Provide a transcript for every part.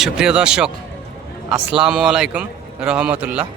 সুপ্রিয় দর্শক, আসসালামু আলাইকুম, রহমতুল্লাহ।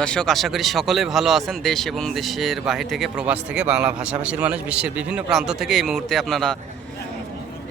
দর্শক, আশা করি সকলেই ভালো আছেন। দেশ এবং দেশের বাহির থেকে, প্রবাস থেকে, বাংলা ভাষাভাষীর মানুষ, বিশ্বের বিভিন্ন প্রান্ত থেকে এই মুহূর্তে আপনারা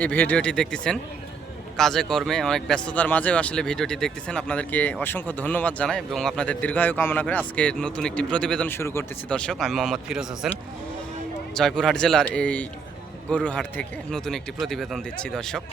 এই ভিডিওটি দেখতেছেন। কাজে, কর্মে অনেক ব্যস্ততার মাঝেও আসলে ভিডিওটি দেখতেছেন। আপনাদেরকে অসংখ্য ধন্যবাদ জানাই এবং আপনাদের দীর্ঘায়ু কামনা করে আজকে নতুন একটি প্রতিবেদন শুরু করতেছি। দর্শক, আমি মোহাম্মদ ফিরোজ হোসেন, জয়পুরহাট জেলার এই গরুর হাট থেকে নতুন একটি প্রতিবেদন দিচ্ছি, দর্শক।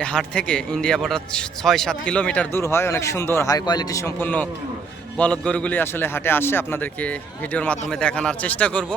এই হাট থেকে ইন্ডিয়া বর্ডার ছয় সাত কিলোমিটার দূর হয়, অনেক সুন্দর, হাই কোয়ালিটি সম্পন্ন বলদ গরুগুলি আসলে হাটে আসে। আপনাদেরকে ভিডিওর মাধ্যমে দেখানোর চেষ্টা করব।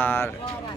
আর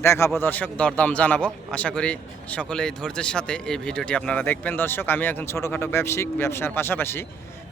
দেখাবো, দর্শক, দরদাম জানাব। আশা করি সকলেই ধৈর্যের সাথে এই ভিডিওটি আপনারা দেখবেন, দর্শক। আমি একজন ছোটোখাটো ব্যবসায়িক ব্যবসার পাশাপাশি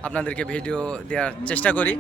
আপনাদেরকে ভিডিও দেওয়ার চেষ্টা করি।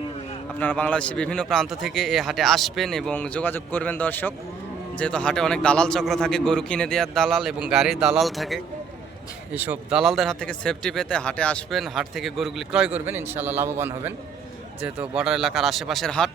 আপনারা বাংলাদেশের বিভিন্ন প্রান্ত থেকে এই হাটে আসবেন এবং যোগাযোগ করবেন, দর্শক। যেহেতু হাটে অনেক দালাল চক্র থাকে, গরু কিনে দেওয়ার দালাল এবং গাড়ির দালাল থাকে। এইসব দালালদের হাত থেকে সেফটি পেতে হাটে আসবেন, হাট থেকে গরুগুলি ক্রয় করবেন ইনশাল্লাহ লাভবান হবেন। যেহেতু বর্ডার এলাকার আশেপাশের হাট,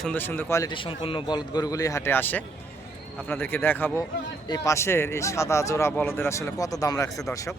সুন্দর সুন্দর কোয়ালিটি সম্পূর্ণ বলদ গরুগুলি হাটে আসে। আপনাদেরকে দেখাবো, এই পাশের এই সাদা জোড়া বলদের আসলে কত দাম রাখছে দর্শক।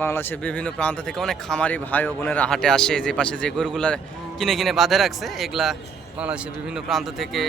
বাংলাদেশের বিভিন্ন প্রান্ত থেকে অনেক খামারি ভাই ও বোনেরা হাটে আসে যে পাশে যে গরুগুলা কিনে কিনে বাঁধে রাখছে, এগুলা বাংলাদেশের বিভিন্ন প্রান্ত থেকে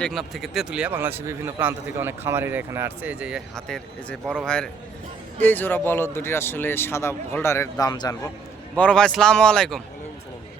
টেকনাফ থেকে তেঁতুলিয়া, বাংলাদেশের বিভিন্ন প্রান্ত থেকে অনেক খামারিরা এখানে আসছে। এই যে হাতের, এই যে বড় ভাইয়ের এই জোড়া বলদ দুটির আসলে সাদা হোল্ডারের দাম জানব। বড় ভাই সালাম আলাইকুম।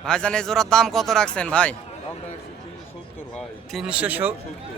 ভাই জান এই জোড়ার দাম কত রাখছেন ভাই? তিনশো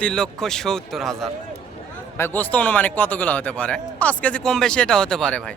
তিন লক্ষ সত্তর হাজার। ভাই, গোস্ত অনুমানিক কতগুলো হতে পারে? পাঁচ কেজি কম বেশি এটা হতে পারে ভাই।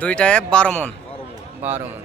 দুইটায় বারো মন। বারো মন।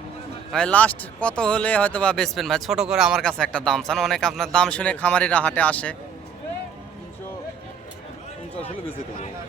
ভাই লাস্ট কত হলে হয়তো বা বেচবেন ভাই, ছোট করে আমার কাছে একটা দাম চান। অনেক আপনার দাম শুনে খামারিরা হাটে আসে।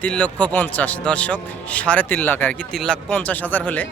তিন লক্ষ পঞ্চাশ। দর্শক, সাড়ে তিন লাখ আর কি। তিন লাখ পঞ্চাশ হাজার হলে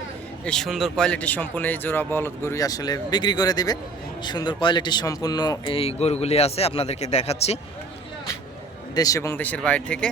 এই সুন্দর কোয়ালিটি সম্পূর্ণ এই জোড়া বলদ গরু আসলে বিক্রি করে দিবে। সুন্দর কোয়ালিটি সম্পূর্ণ এই গরুগুলি আছে, আপনাদেরকে দেখাচ্ছি। দেশ এবং দেশের বাইরে থেকে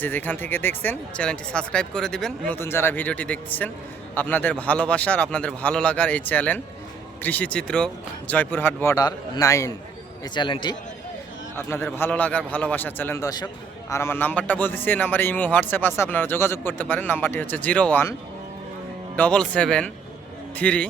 যে যেখান থেকে দেখছেন চ্যানেলটি সাবস্ক্রাইব করে দিবেন। নতুন যারা ভিডিওটি দেখতেছেন আপনাদের ভালোবাসার, আপনাদের ভালো লাগার এই channel Krishichitra, Joypurhat border nine এই চ্যানেলটি আপনাদের ভালো লাগার, ভালোবাসার চ্যানেল দর্শক। আর আমার নাম্বারটা বলতেছি, এই নাম্বারে ইমো, হোয়াটসঅ্যাপ আছে, আপনারা যোগাযোগ করতে পারেন। নাম্বারটি হচ্ছে zero one double seven three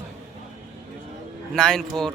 nine four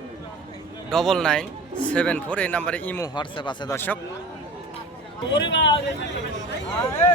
double nine seven four. এই নাম্বারে ইমো, হোয়াটসঅ্যাপ আছে দর্শক।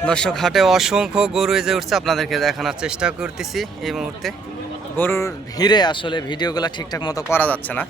দর্শক, হাটে অসংখ্য গরু যে উঠছে, আপনাদেরকে দেখানোর চেষ্টা করতেছি এই মুহূর্তে। গরুর ভিড়ে আসলে ভিডিওগুলো ঠিকঠাক মতো করা যাচ্ছে না।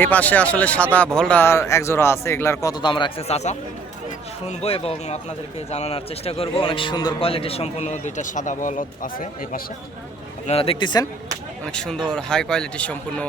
এই পাশে আসলে সাদা ভোল্ডার এক জোড়া আছে, এগুলার কত দাম রাখছে চাচা? শুনব এবং আপনাদেরকে জানানোর চেষ্টা করব। অনেক সুন্দর কোয়ালিটির সম্পূর্ণ দুইটা সাদা বলদ আছে এই পাশে। আপনারা দেখতেছেন? অনেক সুন্দর হাই কোয়ালিটির সম্পূর্ণ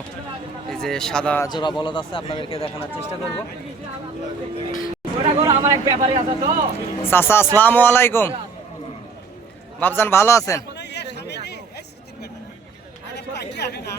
এই যে সাদা জোড়া বলদ আছে, আপনাদেরকে দেখানোর চেষ্টা করব। চাচা, আসসালামু আলাইকুম। বাবজান ভালো আছেন?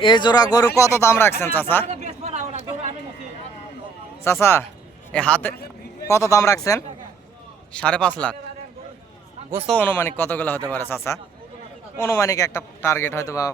এই জোড়া গরু কত দাম রাখছেন, চাচা? চাচা, এই হাতে কত দাম রাখছেন? সাড়ে পাঁচ লাখ। গোস্ত অনুমানিক কতগুলো হতে পারে, চাচা? অনুমানিক একটা টার্গেট হয়তো বা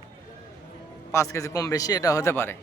পাঁচ কেজি কম বেশি, এটা হতে পারে।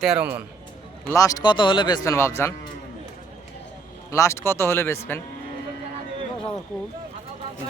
তেরো মন। লাস্ট কত হলে বেচবেন বাবজান লাস্ট কত হলে বেচবেন?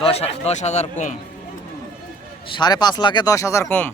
দশ দশ হাজার কম। সাড়ে পাঁচ লাখে দশ হাজার কম।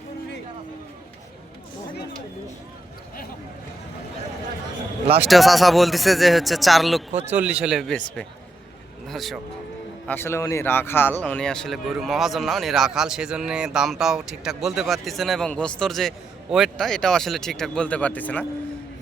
লাস্টে চাষা বলতেছে যে হচ্ছে চার লক্ষ চল্লিশ হলে বেচবে। দর্শক, আসলে উনি রাখাল, উনি আসলে গরু মহাজন না, উনি রাখাল সেই জন্যে দামটাও ঠিকঠাক বলতে পারতেছে না এবং গোস্তর যে ওয়েটটা, এটাও আসলে ঠিকঠাক বলতে পারতেছে না।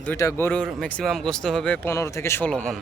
দুইটা গরুর ম্যাক্সিমাম গোস্ত হবে পনেরো থেকে ষোলো মন।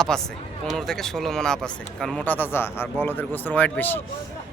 আপ আছে, পনেরো থেকে ষোলো মন আপ আছে, কারণ মোটা তাজা আর বলদের গোস্তর ওয়েট বেশি।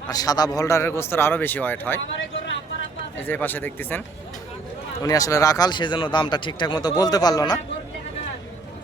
আর সাদা ভোল্ডারের গোস্তর আরও বেশি ওয়েট হয়। এই যে পাশে দেখতেছেন, উনি আসলে রাখাল সেই জন্য দামটা ঠিকঠাক মতো বলতে পারল না।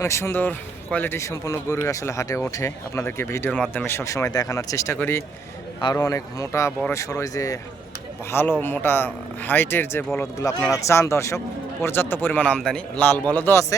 অনেক সুন্দর কোয়ালিটি সম্পূর্ণ গরু আসলে হাটে ওঠে। আপনাদেরকে ভিডিওর মাধ্যমে সবসময় দেখানোর চেষ্টা করি। আরও অনেক মোটা, বড় সড়ো যে ভালো মোটা হাইটের যে বলদগুলো আপনারা চান দর্শক, পর্যাপ্ত পরিমাণ আমদানি, লাল বলদও আছে।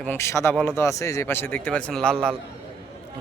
এবং সাদা বলদও আছে এই যে পাশে দেখতে পাচ্ছেন লাল লাল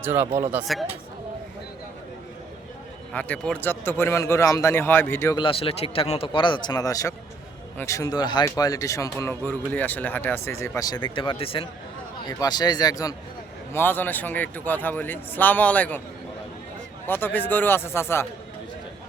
জোড়া বলদ আছে। হাটে পর্যাপ্ত পরিমাণ গরু আমদানি হয় ভিডিওগুলো আসলে ঠিকঠাক মতো করা যাচ্ছে না দর্শক। অনেক সুন্দর হাই কোয়ালিটি সম্পূর্ণ গরুগুলি আসলে হাটে আছে যে পাশে দেখতে পারতেছেন। এই পাশে যে একজন মহাজনের সঙ্গে একটু কথা বলি। সালাম আলাইকুম। কত পিস গরু আছে চাচা?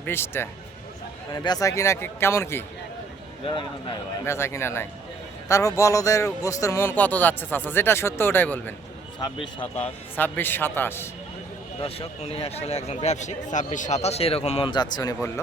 বিশটা। মানে বেচা কিনা কেমন কি? বেচা কিনা নাই। তারপর বলদের গোস্তের মন কত যাচ্ছে চাচা? যেটা সত্য ওটাই বলবেন। ছাব্বিশ সাতাশ। ছাব্বিশ সাতাশ। দর্শক উনি আসলে একজন ব্যবসায়িক। ছাব্বিশ সাতাশ এরকম মন যাচ্ছে উনি বলল।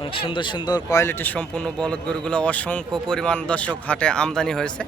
অনেক সুন্দর সুন্দর কোয়ালিটি সম্পূর্ণ বলদ গরুগুলো অসংখ্য পরিমাণ দর্শক হাটে আমদানি হয়েছে।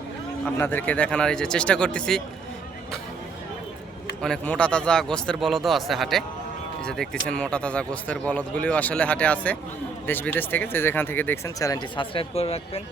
আপনাদেরকে দেখানোর এই যে চেষ্টা করতেছি। অনেক মোটা তাজা গোস্তের বলদও আছে হাটে। এই যে দেখতেছেন মোটা তাজা গোস্তের বলদগুলিও আসলে হাটে আছে। দেশ বিদেশ থেকে যে যেখান থেকে দেখছেন চ্যানেলটি সাবস্ক্রাইব করে রাখবেন।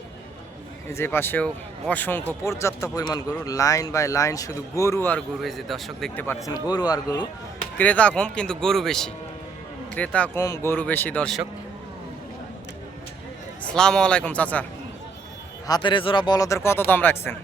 যে পাশেও অসংখ্য পর্যাপ্ত পরিমাণ গরু, লাইন বাই লাইন শুধু গরু আর গরু, এই যে দর্শক দেখতে পাচ্ছেন, গরু আর গরু। ক্রেতা কম, কিন্তু গরু বেশি। ক্রেতা কম, গরু বেশি, দর্শক। সালাম আলাইকুম, চাচা। হাতের জোড়া বলদের কত দাম রাখছেন?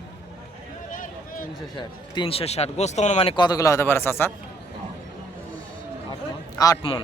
তিনশো ষাট। গোস্ত অনুমানিক কতগুলো হতে পারে, চাচা? আট মন।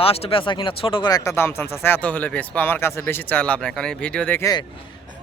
লাস্ট বেচা কিনা ছোট করে একটা দাম চান, চাচা। এত হলে বেচবো। আমার কাছে বেশি চাই লাভ নাই। কারণ এই ভিডিও দেখে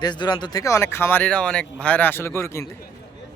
দেশ দূরান্ত থেকে অনেক খামারিরা অনেক ভাইরা আসলে গরু কিনতে।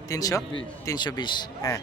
তিনশো? তিনশো বিশ। হ্যাঁ।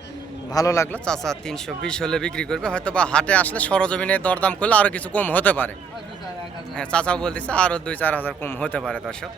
ভালো লাগল। চাচা তিনশো বিশ হলে বিক্রি করবে। হয়তো বা হাটে আসলে সরজমিনে দরদাম করলে আরও কিছু কম হতে পারে। হ্যাঁ চাচা বলতেছে আরও দুই চার হাজার কম হতে পারে দর্শক।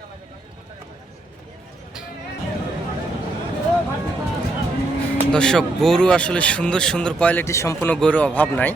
দর্শক গরু আসলে সুন্দর সুন্দর কোয়ালিটি সম্পূর্ণ গরু অভাব নাই।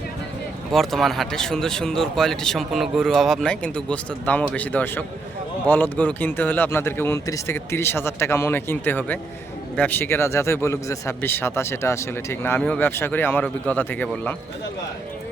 বর্তমান হাটে সুন্দর সুন্দর কোয়ালিটি সম্পূর্ণ গরু অভাব নাই কিন্তু গোস্তের দামও বেশি দর্শক। বলদ গরু কিনতে হলে আপনাদেরকে উনত্রিশ থেকে তিরিশ হাজার টাকা মনে কিনতে হবে। ব্যবসায়িকেরা যতই বলুক যে ছাব্বিশ, সাতাশ, এটা আসলে ঠিক না। আমিও ব্যবসা করি, আমার অভিজ্ঞতা থেকে বললাম।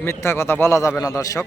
মিথ্যা কথা বলা যাবে না, দর্শক।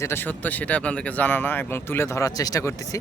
যেটা সত্য সেটা আপনাদেরকে জানানো এবং তুলে ধরার চেষ্টা করতেছি।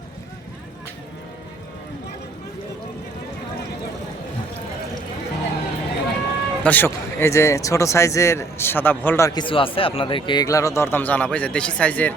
দর্শক, এই যে ছোট সাইজের সাদা ভোল্ডার কিছু আছে, আপনাদেরকে এগুলারও দরদাম জানাব। যে দেশি সাইজের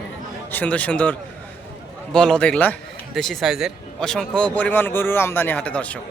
সুন্দর সুন্দর বলদ এগুলা দেশি সাইজের। অসংখ্য পরিমাণ গরুর আমদানি হাটে দর্শক।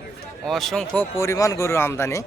অসংখ্য পরিমাণ গরুর আমদানি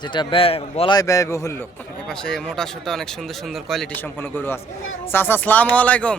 যেটা ব্যয় বলাই ব্যয়বহুল্য এ পাশে মোটা সোটা অনেক সুন্দর সুন্দর কোয়ালিটি সম্পন্ন গরু আছে। চাচা সালাম আলাইকুম।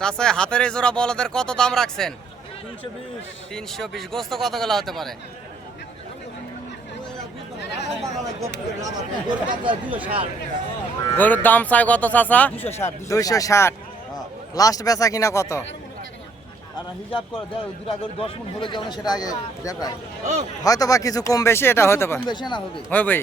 চাচা হাতের এই জোড়া বলদের কত দাম রাখছেন? তিনশো বিশ। গোস্ত কতগুলো হতে পারে? গরুর দাম চাই কত চাচা? দুইশো ষাট। লাস্ট বেচা কিনা কত? হয়তো বা কিছু কম বেশি এটা হতে পারে হবে। হবেই।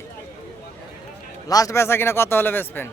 লাস্ট বেচা কিনা কত হলে বেচবেন?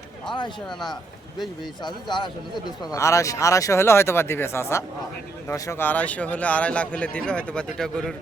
আড়াইশো হলে হয়তো বা দিবে চাচা। দর্শক আড়াইশো হলে আড়াই লাখ হলে দিবে হয়তো বা দুটা গরুর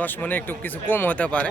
দশ মনে একটু কিছু কম হতে পারে।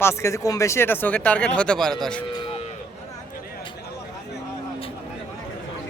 পাঁচ কেজি কম বেশি এটা চোখের টার্গেট হতে পারে দর্শক।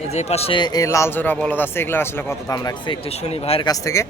এই যে পাশে এই লাল জোড়া বলদ আছে এগুলো আসলে কত দাম রাখছে? একটু শুনি ভাইয়ের কাছ থেকে।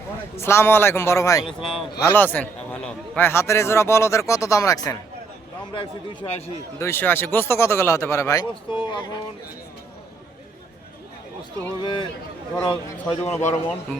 সালাম আলাইকুম বড় ভাই। ভালো আছেন? ভাই হাতের এই জোড়া বলদের কত দাম রাখছেন? দুইশো আশি। গোস্ত কতগুলো হতে পারে ভাই?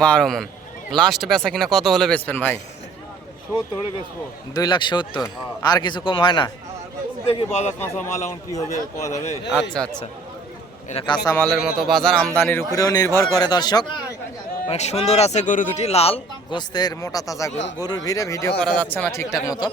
বারো মন। লাস্ট বেচা কিনা কত হলে বেচবেন ভাই? দুই লাখ সত্তর। আর কিছু কম হয় না? দেখি বাজার কাঁচা মাল এখন কি হবে পাওয়া যাবে। আচ্ছা আচ্ছা। এটা কাঁচামালের মতো বাজার, আমদানির উপরেও নির্ভর করে দর্শক। অনেক সুন্দর আছে গরু দুটি, লাল, গোস্তের মোটা তাজা গরু। গরুর ভিড়ে ভিডিও করা যাচ্ছে না ঠিকঠাক মতো।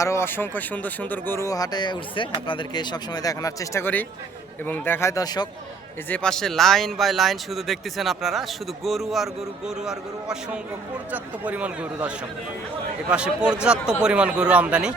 আরও অসংখ্য সুন্দর সুন্দর গরু হাটে উঠছে। আপনাদেরকে সবসময় দেখানোর চেষ্টা করি এবং দেখায় দর্শক, এই যে পাশে লাইন বাই লাইন শুধু দেখতেছেন আপনারা, শুধু গরু আর গরু গরু আর গরু, অসংখ্য পর্যাপ্ত পরিমাণ গরু দর্শক। এ পাশে পর্যাপ্ত পরিমাণ গরু আমদানি।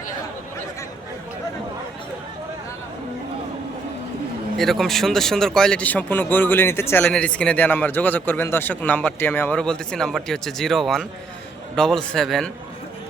এরকম সুন্দর সুন্দর কোয়ালিটি সম্পূর্ণ গরুগুলি নিতে চ্যানেলের স্ক্রিনে দেওয়া নাম্বার যোগাযোগ করবেন। দর্শক, নাম্বারটি আমি আবারও বলতেছি, নাম্বারটি হচ্ছে zero one double seven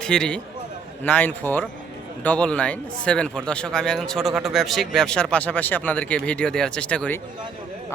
three nine four double nine seven four দর্শক, আমি এখন ছোটোখাটো ব্যবসায়িক, ব্যবসার পাশাপাশি আপনাদেরকে ভিডিও দেওয়ার চেষ্টা করি।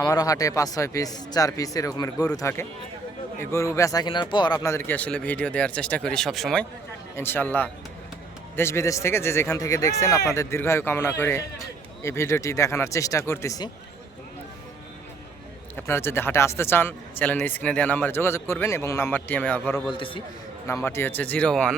আমারও হাটে পাঁচ, ছয় পিস চার পিস এরকমের গরু থাকে। এই গরু বেচা কেনার পর আপনাদেরকে আসলে ভিডিও দেওয়ার চেষ্টা করি সব সময় ইনশাল্লাহ দেশ বিদেশ থেকে যে যেখান থেকে দেখছেন, আপনাদের দীর্ঘায়ু কামনা করে এই ভিডিওটি দেখানোর চেষ্টা করতেছি। আপনারা যদি হাটে আসতে চান চ্যানেলের স্ক্রিনে দেওয়া নাম্বারে যোগাযোগ করবেন এবং নাম্বারটি আমি আবারও বলতেছি। নাম্বারটি হচ্ছে zero one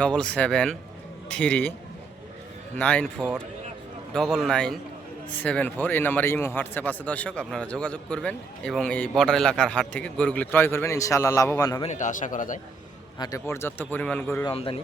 double seven three nine four double nine seven four. এই নাম্বারে ইমো, হোয়াটসঅ্যাপ আছে দর্শক, আপনারা যোগাযোগ করবেন এবং এই বর্ডার এলাকার হাট থেকে গরুগুলি ক্রয় করবেন। ইনশাআল্লাহ লাভবান হবেন, এটা আশা করা যায়। হাটে পর্যাপ্ত পরিমাণ গরুর আমদানি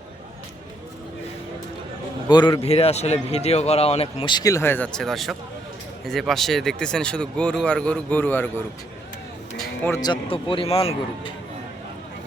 গরুর ভিড়ে আসলে ভিডিও করা অনেক মুশকিল হয়ে যাচ্ছে দর্শক। এই যে পাশে দেখতেছেন শুধু গরু আর গরু গরু আর গরু। পর্যাপ্ত পরিমাণ গরু।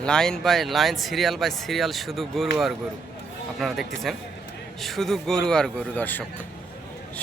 Line by line serial by serial শুধু গরু আর গরু। আপনারা দেখতেছেন? শুধু গরু আর গরু দর্শক।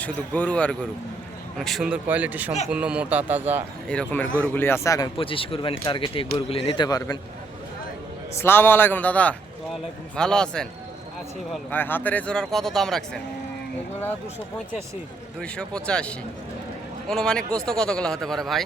শুধু গরু আর গরু। অনেক সুন্দর কোয়ালিটি সম্পূর্ণ মোটা তাজা এই রকমের গরুগুলি আছে। আগামী পঁচিশ কুরবানি টার্গেটে এই গরুগুলি নিতে পারবেন। সালাম আলাইকুম দাদা। ভালো আছেন? আছি ভালো। ভাই হাতের এই জোড়ার কত দাম রাখছেন? এগুলা দুশো পঁচাশি দুইশো পঁচাশি। অনুমানিক গোস্ত কতগুলো হতে পারে ভাই?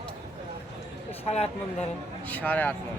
সাড়ে আট মন ধরেন। সাড়ে আট মন।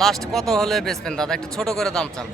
লাস্ট কত হলে বেচবেন দাদা? একটু ছোট করে দাম চান।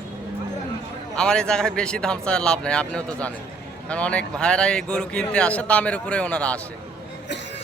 আমার এই জায়গায় বেশি দাম চায় লাভ নেই আপনিও তো জানেন। কারণ অনেক ভাইরা এই গরু কিনতে আসে দামের উপরে ওনারা আসে।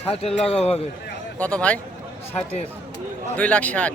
ষাটের লাগাব হবে। কত ভাই? ষাটের। দুই লাখ ষাট।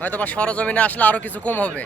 হয়তো বা সরজমিনে আসলে আরও কিছু কম হবে।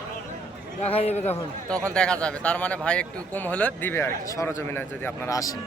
দেখা যাবে তখন। তখন দেখা যাবে। তার মানে ভাই একটু কম হলে দিবে আর কি সরজমিনে যদি আপনারা আসেন।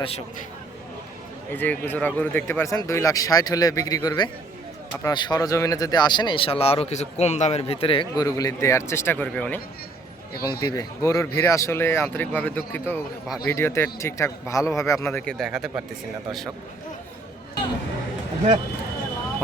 দর্শক এই যে গুজরা গরু দেখতে পাচ্ছেন দুই লাখ ষাট হলে বিক্রি করবে। আপনারা সরজমিনে যদি আসেন ইনশাল্লাহ আরও কিছু কম দামের ভিতরে গরুগুলি দেওয়ার চেষ্টা করবে উনি এবং দিবে। গরুর ভিড়ে আসলে আন্তরিকভাবে দুঃখিত ভিডিওতে ঠিকঠাক ভালোভাবে আপনাদেরকে দেখাতে পারতেছি না দর্শক।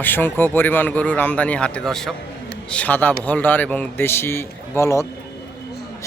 অসংখ্য পরিমাণ গরুর আমদানি হাটে দর্শক। সাদা ভোল্ডার এবং দেশি বলদ।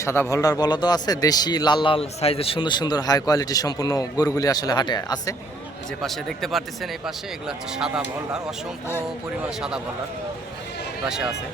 সাদা ভোল্ডার বলদও আছে, দেশি লাল লাল সাইজের সুন্দর সুন্দর হাই কোয়ালিটি সম্পূর্ণ গরুগুলি আসলে হাটে আছে। যে পাশে দেখতে পারতেছেন এই পাশে, এগুলো হচ্ছে সাদা ভোল্ডার, অসংখ্য পরিমাণ সাদা ভোল্ডার এই পাশে আছে।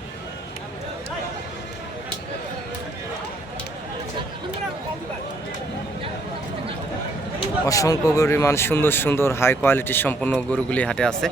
অসংখ্য পরিমাণ সুন্দর সুন্দর হাই কোয়ালিটি সম্পূর্ণ গরুগুলি হাটে আছে।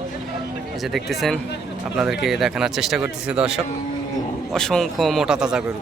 যে দেখতেছেন আপনাদেরকে দেখানোর চেষ্টা করতেছি, দর্শক। অসংখ্য মোটা তাজা গরু।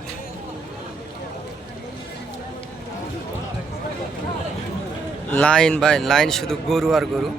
লাইন বাই লাইন শুধু গরু আর গরু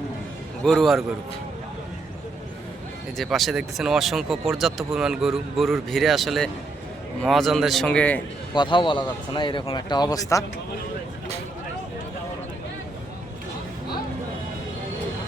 গরু আর গরু। এই যে পাশে দেখতেছেন অসংখ্য পর্যাপ্ত পরিমাণ গরু। গরুর ভিড়ে আসলে মহাজনদের সঙ্গে কথাও বলা যাচ্ছে না, এরকম একটা অবস্থা।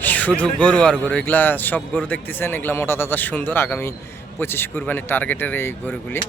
শুধু গরু আর গরু, এগুলা সব গরু দেখতেছেন, এগুলা মোটা তাজা সুন্দর। আগামী পঁচিশ কুরবানি টার্গেটের এই গরুগুলি।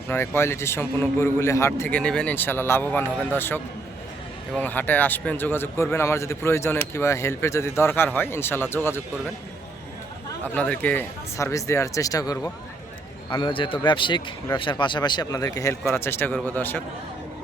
আপনার কোয়ালিটি সম্পূর্ণ গরুগুলি হাট থেকে নেবেন ইনশাল্লাহ লাভবান হবেন দর্শক। এবং হাটে আসবেন, যোগাযোগ করবেন। আমার যদি প্রয়োজনে কিংবা হেল্পের যদি দরকার হয় ইনশাল্লাহ যোগাযোগ করবেন। আপনাদেরকে সার্ভিস দেওয়ার চেষ্টা করব। আমিও যেহেতু ব্যবসায়িক, ব্যবসার পাশাপাশি আপনাদেরকে হেল্প করার চেষ্টা করব দর্শক।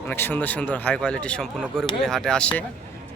অনেক সুন্দর সুন্দর হাই কোয়ালিটি সম্পূর্ণ গরুগুলি হাটে আসে।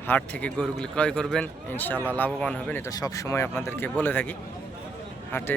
হাট থেকে গরুগুলি ক্রয় করবেন, ইনশাআল্লাহ লাভবান হবেন, এটা সব সময় আপনাদেরকে বলে থাকি। হাটে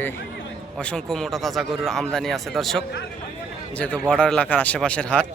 অসংখ্য মোটা তাজা গরুর আমদানি আছে, দর্শক। যেহেতু বর্ডার এলাকার আশেপাশের হাট।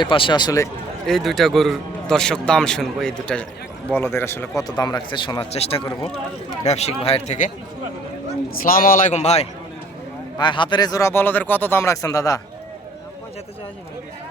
এই পাশে আসলে এই দুইটা গরুর দর্শক দাম শুনব, এই দুটা বলদের আসলে কত দাম রাখছে শোনার চেষ্টা করব ব্যবসায়িক ভাইয়ের থেকে। সালাম আলাইকুম ভাই। ভাই, হাতের জোড়া বলদের কত দাম রাখছেন, দাদা?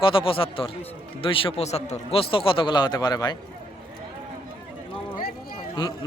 কত, পঁচাত্তর? দুইশো পঁচাত্তর। গোস্ত কতগুলো হতে পারে, ভাই?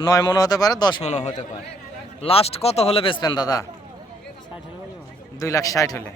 নয় মনে হতে পারে, দশ মনে হতে পারে। লাস্ট কত হলে বেচবেন, দাদা? দুই লাখ ষাট হলে।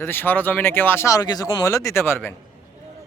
যদি সরজমিনে কেউ আসে আরও কিছু কম হলেও দিতে পারবেন।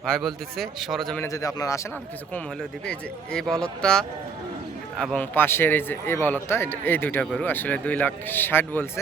ভাই বলতেছে, সরজমিনে যদি আপনারা আসেন আর কিছু কম হলেও দিবে। এই যে, এই বলদটা এবং পাশের এই যে, এই বলদটা, এই দুইটা গরু, আসলে দুই লাখ ষাট বলছে।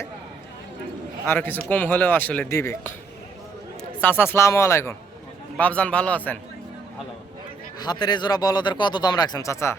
আরও কিছু কম হলেও আসলে দিবে। চাচা আসসালামু আলাইকুম। বাবজান ভালো আছেন? হাতের জোড়া বলদের কত দাম রাখছেন চাচা?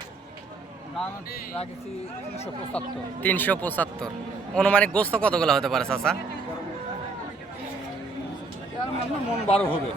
তিনশো পঁচাত্তর। অনুমানিক গোস্ত কতগুলো হতে পারে চাচা? মন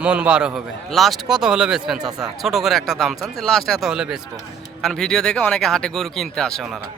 মন বারো হবে। লাস্ট কত হলে বেচবেন চাচা? ছোট করে একটা দাম চান যে লাস্ট এত হলে বেচবো। কারণ ভিডিও দেখে অনেকে হাটে গরু কিনতে আসে ওনারা।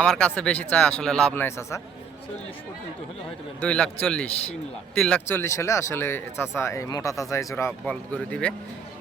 আমার কাছে বেশি চায় আসলে লাভ নাই চাচা। দুই লাখ চল্লিশ তিন লাখ। চল্লিশ হলে আসলে চাচা এই মোটা তাজা জোড়া বলদ গরু দিবে।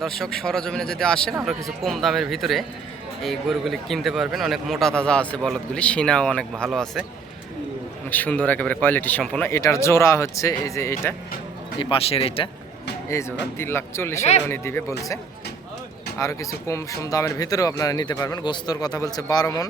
দর্শক সরজমিনে যদি আসেন আরও কিছু কম দামের ভিতরে এই গরুগুলি কিনতে পারবেন। অনেক মোটা তাজা আছে বলদগুলি সিনাও অনেক ভালো আছে। অনেক সুন্দর একেবারে কোয়ালিটি সম্পন্ন। এটার জোড়া হচ্ছে এই যে এটা এই পাশের এইটা এই জোড়া। তিন লাখ চল্লিশ হলে উনি দিবে বলছে। আরও কিছু কম সম দামের ভিতরেও আপনারা নিতে পারবেন। গোস্তর কথা বলছে বারো মন।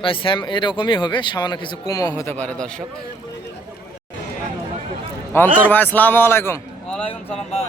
প্রায় স্যাম এরকমই হবে সামান্য কিছু কমও হতে পারে দর্শক। অন্তর ভাই সালাম আলাইকুম।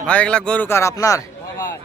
ভাই। এগুলা গরু কার? আপনার? ভাই।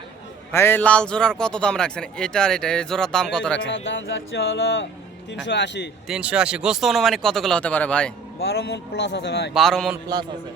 ভাই লাল জোড়ার কত দাম রাখছেন? এটার এটা এই জোড়ার দাম কত রাখছেন? দাম যাচ্ছে হলো তিনশো আশি। তিনশো আশি। গোস্ত অনুমানিক কতগুলো হতে পারে ভাই? বারো মন প্লাস আছে ভাই। বারো মন প্লাস আছে।